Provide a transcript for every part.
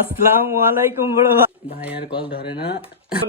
আসসালামু আলাইকুম বড় ভাই। ভাই আর কল ধরে না।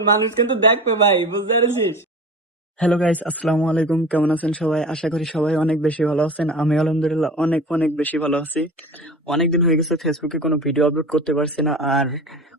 মানুষ কিন্তু দেখবে ভাই বুঝতে পেরেছিস? হ্যালো গাইস আসসালামু আলাইকুম। কেমন আছেন সবাই? আশা করি সবাই অনেক বেশি ভালো আছেন। আমি আলহামদুলিল্লাহ অনেক অনেক বেশি ভালো আছি। অনেক দিন হয়ে গেছে ফেসবুকে কোনো ভিডিও আপলোড করতে পারছি না। আর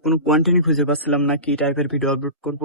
কোনো কোয়ান্টিনি খুঁজে পাচ্ছিলাম না কি টাইপের ভিডিও আপলোড করব।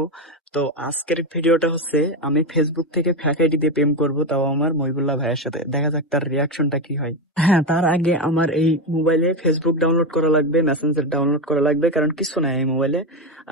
তো আজকের ভিডিওটা হচ্ছে, আমি ফেসবুক থেকে ফ্যাক আইডি দিয়ে প্রেম করব তাও আমার মহিবুল্লাহ ভাইয়ের সাথে। দেখা যাক তার রিয়াকশনটা কি হয়। হ্যাঁ তার আগে আমার এই মোবাইলে ফেসবুক ডাউনলোড করা লাগবে মেসেঞ্জার ডাউনলোড করা লাগবে, কারণ কিছু নাই এই মোবাইলে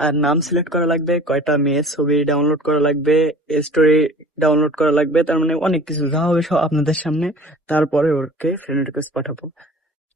আর নাম সিলেক্ট করা লাগবে, কয়টা মেয়ের ছবি ডাউনলোড করা লাগবে স্টোরি ডাউনলোড করা লাগবে, তার মানে অনেক কিছু যা হবে সব আপনাদের সামনে। তারপরে ওকে ফ্রেন্ড রিকোয়েস্ট পাঠাবো।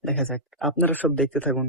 দেখা যাক, আপনারা সব দেখতে থাকুন।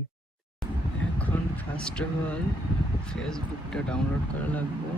ফার্স্ট অফ অল ফেসবুকটা ডাউনলোড করা লাগবে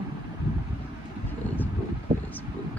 ফেসবুক ফেসবুক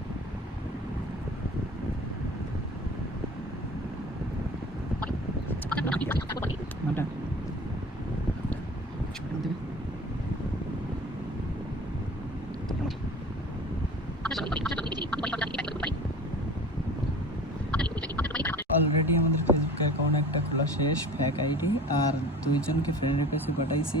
অলরেডি আমাদের ফেসবুক অ্যাকাউন্ট একটা খোলা শেষ ফ্যাক আইডি আর দুইজনকে ফ্রেন্ড রিকোয়েস্ট পাঠাইছি।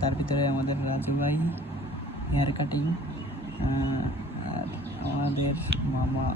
তার ভিতরে আমাদের রাজু ভাই হেয়ার কাটিং আর আমাদের মামা।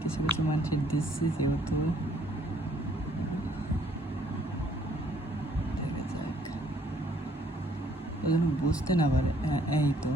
কিছু কিছু মানুষের দিচ্ছি যেহেতু। বুঝতে না পারে এই তো।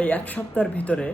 এই এক সপ্তাহের ভিতরে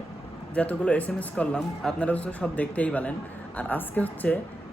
যতগুলো এস এম এস করলাম, আপনারা তো সব দেখতেই পেলেন। আর আজকে হচ্ছে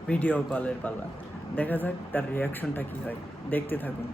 ভিডিও কলের পালা। দেখা যাক তার রিয়াকশনটা কী হয়। দেখতে থাকুন।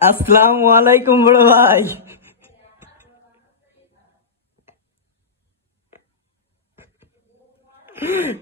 আসসালামু আলাইকুম বড় ভাই।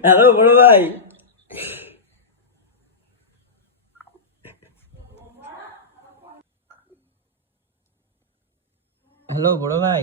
হ্যালো বড় ভাই। হ্যালো বড় ভাই।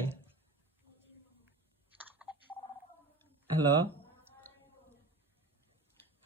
হ্যালো।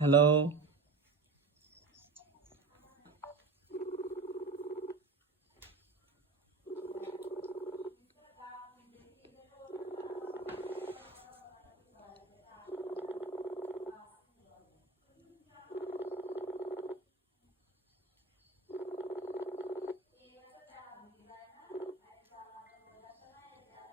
হ্যালো।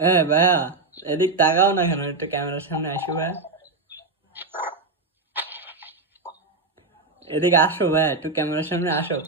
হ্যাঁ ভাইয়া এদিক তাকাও না কেন একটু ক্যামেরার সামনে আসো ভাইয়া। এদিকে আসো ভাইয়া একটু ক্যামেরার সামনে আসো।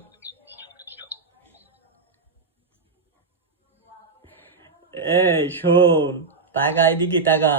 এই শোন টাকা এদিকে টাকা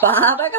পা টাকা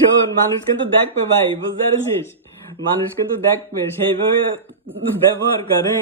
শোন, মানুষ কিন্তু দেখবে ভাই, বুঝতে পেরেছিস? মানুষ কিন্তু দেখবে, সেইভাবে ব্যবহার করে।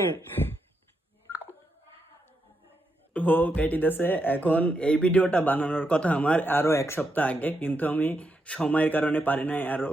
হো, কেটে দিয়েছে। এখন এই ভিডিওটা বানানোর কথা আমার আরও এক সপ্তাহ আগে, কিন্তু আমি সময়ের কারণে পারি নাই। আরও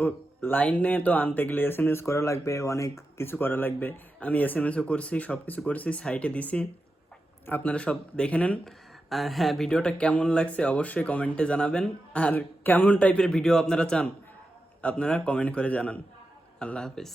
লাইনে তো আনতে গেলে এস এম এস করা লাগবে, অনেক কিছু করা লাগবে। আমি এস এম এসও করছি সব কিছু করছি সাইটে দিছি। আপনারা সব দেখে নেন। আর হ্যাঁ ভিডিওটা কেমন লাগছে অবশ্যই কমেন্টে জানাবেন। আর কেমন টাইপের ভিডিও আপনারা চান, আপনারা কমেন্ট করে জানান। আল্লাহ হাফিজ।